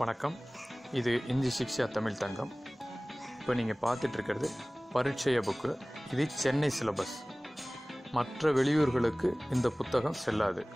வணக்கம். இது இந்தி சிக்ஷா தமிழ் தங்கம். இப்போ நீங்கள் பார்த்துட்ருக்கிறது பரீட்சைய புக்கு. இது சென்னை சிலபஸ். மற்ற வெளியூர்களுக்கு இந்த புத்தகம் செல்லாது.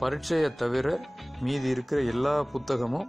பரீட்சையை தவிர மீதி இருக்கிற எல்லா புத்தகமும்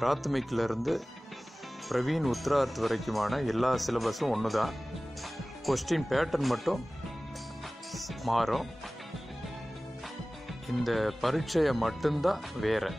பிராத்தமிக்கிலிருந்து பிரவீன் உத்ரார்த் வரைக்குமான எல்லா சிலபஸும் ஒன்று தான் கொஸ்டின் பேட்டர்ன் மட்டும் மாறும். இந்த பரீட்சையை மட்டும்தான் வேறு.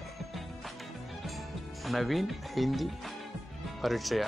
நவீன் ஹிந்தி பரீட்சையா.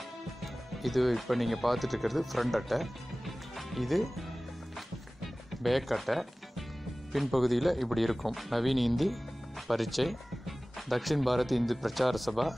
இது இப்போ நீங்கள் பார்த்துட்டு இருக்கிறது ஃப்ரண்ட் அட்டை. இது பேக் அட்டை. பின்பகுதியில் இப்படி இருக்கும். நவீன் ஹிந்தி பரீட்சை. தக்ஷின் பாரத் இந்து பிரச்சார சபா.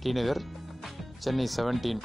டிநகர் சென்னை செவன்டீன்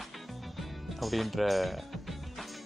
அப்படின்ற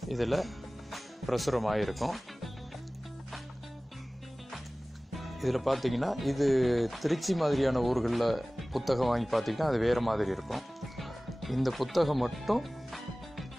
இதில் பிரசுரமாயிருக்கும். இதில் பார்த்தீங்கன்னா இது திருச்சி மாதிரியான ஊர்களில் புத்தகம் வாங்கி பார்த்தீங்கன்னா அது வேறு மாதிரி இருக்கும். இந்த புத்தகம் மட்டும்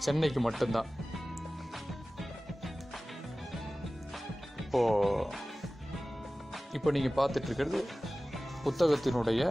சென்னைக்கு மட்டும்தான். இப்போது இப்போ நீங்கள் பார்த்துட்ருக்கிறது புத்தகத்தினுடைய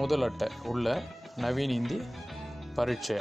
முதல் அட்டை உள்ள நவீன் இந்தி பரீட்சை.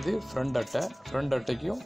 இது ஃப்ரண்ட் அட்டை. ஃப்ரண்ட் அட்டைக்கும்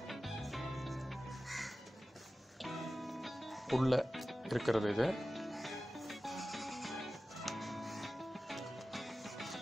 உள்ள இருக்கிறது இது.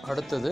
அடுத்தது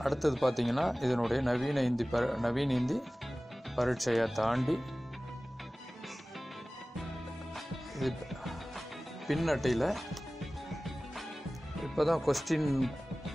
அடுத்தது பார்த்தீங்கன்னா இதனுடைய நவீன இந்தி பர நவீன இந்தி பரீட்சையை தாண்டி இது பின் அட்டையில் இப்போ தான் கொஸ்டின்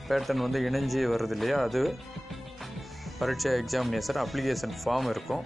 பேட்டர்ன் வந்து இணைஞ்சி வருது இல்லையா? அது பரீட்சை எக்ஸாமினேஷன் அப்ளிகேஷன் ஃபார்ம் இருக்கும்.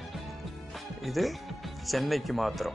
இது சென்னைக்கு மாத்திரம்.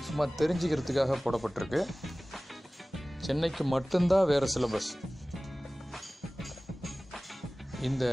சும்மா தெரிஞ்சுக்கிறதுக்காக போடப்பட்டிருக்கு. சென்னைக்கு மட்டும்தான் வேறு சிலபஸ் இந்த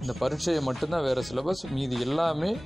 இந்த பரீட்சையை மட்டும்தான் வேறு சிலபஸ் மீதி எல்லாமே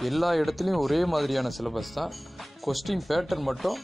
எல்லா இடத்துலையும் ஒரே மாதிரியான சிலபஸ் தான். கொஸ்டின் பேட்டர்ன் மட்டும்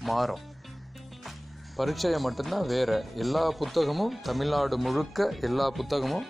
மாறும். பரீட்சையை மட்டும்தான் வேறு எல்லா புத்தகமும் தமிழ்நாடு முழுக்க எல்லா புத்தகமும்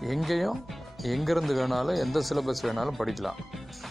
எங்கேயும் எங்கேருந்து வேணாலும் எந்த சிலபஸ் வேணாலும் படிக்கலாம்.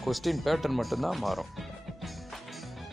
கொஸ்டின் பேட்டர்ன் மட்டும்தான் மாறும்.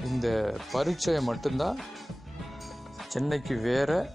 இந்த பரீட்சையை மட்டும்தான் சென்னைக்கு வேற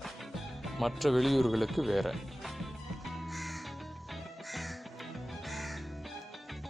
மற்ற வெளியூர்களுக்கு வேறு.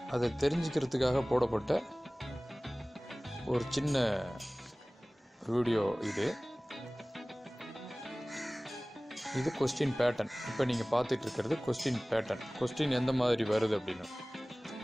அதை தெரிஞ்சுக்கிறதுக்காக போடப்பட்ட ஒரு சின்ன வீடியோ இது. இது கொஸ்டின் பேட்டர்ன் இப்போ நீங்கள் பார்த்துட்டு இருக்கிறது கொஸ்டின் பேட்டர்ன் கொஸ்டின் எந்த மாதிரி வருது அப்படின்னு.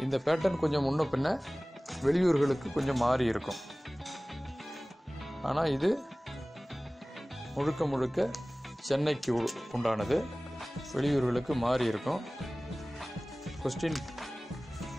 இந்த பேட்டர்ன் கொஞ்சம் முன்ன பின்ன வெளியூர்களுக்கு கொஞ்சம் மாறி இருக்கும். ஆனால் இது முழுக்க முழுக்க சென்னைக்கு உண்டானது. வெளியூர்களுக்கு மாறி இருக்கும். கொஸ்டின்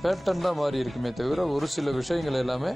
பேட்டர்ன் தான் மாறி இருக்குமே தவிர ஒரு சில விஷயங்கள் எல்லாமே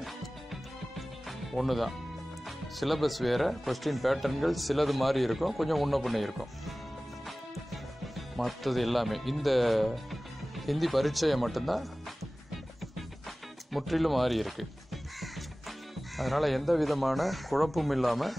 ஒன்று தான் சிலபஸ் வேறு கொஸ்டின் பேட்டர்ன்கள் சிலது மாதிரி இருக்கும் கொஞ்சம் முன்ன பண்ணி இருக்கும். மற்றது எல்லாமே. இந்த ஹிந்தி பரீட்சையை மட்டும்தான் முற்றிலும் மாறி இருக்கு. அதனால் எந்த விதமான குழப்பமும் இல்லாமல்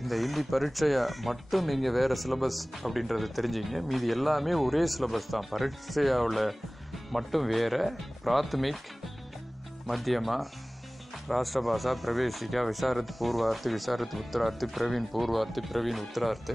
இந்த ஹிந்தி பரீட்சையை மட்டும் நீங்கள் வேறு சிலபஸ் அப்படின்றத தெரிஞ்சிங்க மீதி எல்லாமே ஒரே சிலபஸ் தான். பரீட்சையாவில் மட்டும் வேறு பிராத்தமிக் மத்தியமாக ராஷ்டிரபாஷா பிரவேசிக்கா விசாரத் பூர்வார்த்து விசாரத் உத்தரார்த்து பிரவீன் பூர்வார்த்து பிரவீன் உத்தரார்த்து.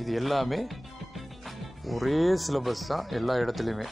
இது எல்லாமே ஒரே சிலபஸ் தான் எல்லா இடத்துலையுமே.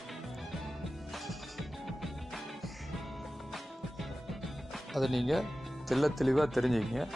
அதை நீங்கள் தெல்ல தெளிவாக தெரிஞ்சுக்கிங்க.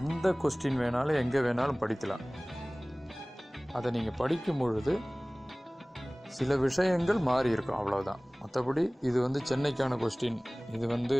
எந்த கொஸ்டின் வேணாலும் எங்கே வேணாலும் படிக்கலாம். அதை நீங்கள் படிக்கும் பொழுது சில விஷயங்கள் மாறி இருக்கும் அவ்வளோதான் மற்றபடி இது வந்து சென்னைக்கான கொஸ்டின் இது வந்து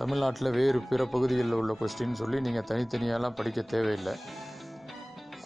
தமிழ்நாட்டில் வேறு பிற பகுதிகளில் உள்ள கொஸ்டின் சொல்லி நீங்கள் தனித்தனியாலாம் படிக்க தேவையில்லை.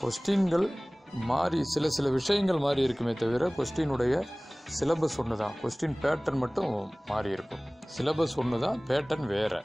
கொஸ்டின்கள் மாறி சில சில விஷயங்கள் மாறி இருக்குமே தவிர கொஸ்டினுடைய சிலபஸ் ஒன்று தான் கொஸ்டின் பேட்டர்ன் மட்டும் மாறி இருக்கும். சிலபஸ் ஒன்று தான் பேட்டர்ன் வேறு.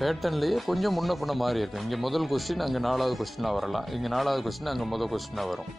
பேட்டர்ன்லேயே கொஞ்சம் முன்ன பின்ன மாறி இருக்கும். இங்கே முதல் கொஸ்டின் அங்கே நாலாவது கொஸ்டினாக வரலாம். இங்கே நாலாவது கொஸ்டின் அங்கே முதல் கொஸ்டினாக வரும்.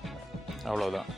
அவ்வளோதான்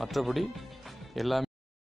மற்றபடி எல்லாமே